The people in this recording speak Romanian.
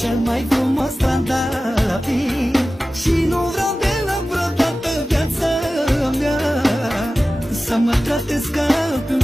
cel mai frumos trandafir. Și nu vreau de la vreodată viața mea Să mă tratez ca pe